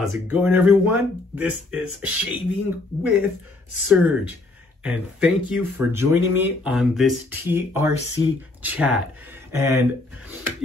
How's it going, everyone? This is Shaving with Serge, and thank you for joining me on this TRC chat. And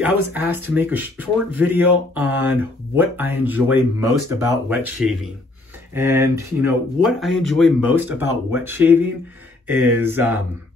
I was asked to make a short video on what I enjoy most about wet shaving. And, you know, what I enjoy most about wet shaving is, um,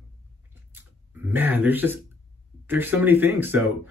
man, there's just, there's so many things. So,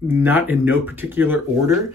not in no particular order,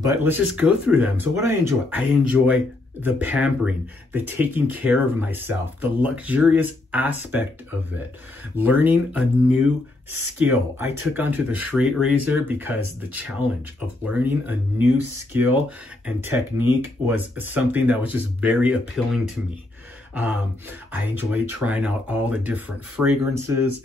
but let's just go through them. So what I enjoy, I enjoy the pampering, the taking care of myself, the luxurious aspect of it, learning a new skill. I took onto the straight razor because the challenge of learning a new skill and technique was something that was just very appealing to me. Um, I enjoy trying out all the different fragrances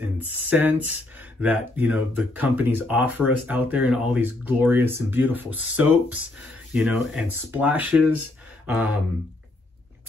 and scents that, you know, the companies offer us out there and all these glorious and beautiful soaps, you know, and splashes. Um,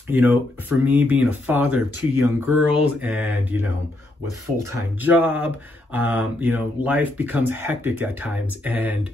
you know, for me being a father of two young girls and, you know, with full-time job, um, you know, life becomes hectic at times and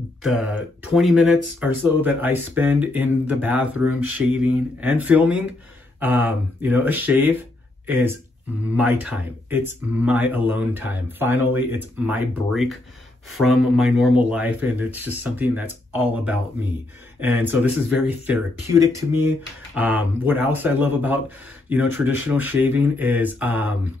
the 20 minutes or so that I spend in the bathroom shaving and filming, um, you know, a shave is my time. It's my alone time. Finally, it's my break from my normal life and it's just something that's all about me. And so this is very therapeutic to me. Um, what else I love about, you know, traditional shaving is, um,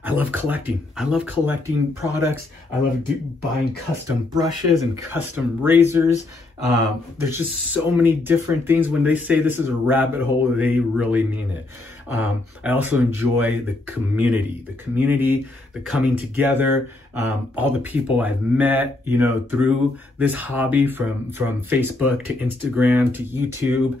I love collecting. I love collecting products. I love buying custom brushes and custom razors. Um, there's just so many different things. When they say this is a rabbit hole, they really mean it. Um, I also enjoy the community, the community, the coming together, um, all the people I've met, you know, through this hobby from, from Facebook to Instagram to YouTube.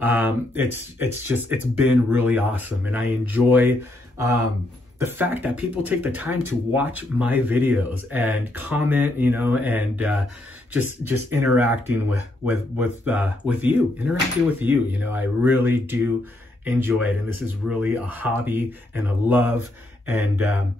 Um, it's, it's just, it's been really awesome. And I enjoy, um, the fact that people take the time to watch my videos and comment, you know, and uh, just just interacting with with with uh, with you, interacting with you, you know, I really do enjoy it, and this is really a hobby and a love, and um,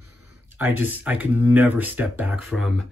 I just I can never step back from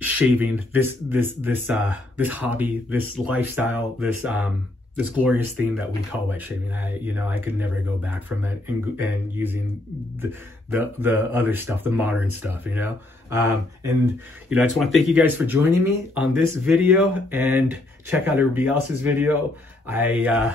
shaving this this this uh this hobby, this lifestyle, this um this glorious thing that we call wet shaving. I, you know, I could never go back from it and, and using the, the, the other stuff, the modern stuff, you know? Um, and, you know, I just want to thank you guys for joining me on this video and check out everybody else's video. I, uh,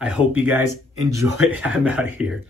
I hope you guys enjoy it. I'm out of here.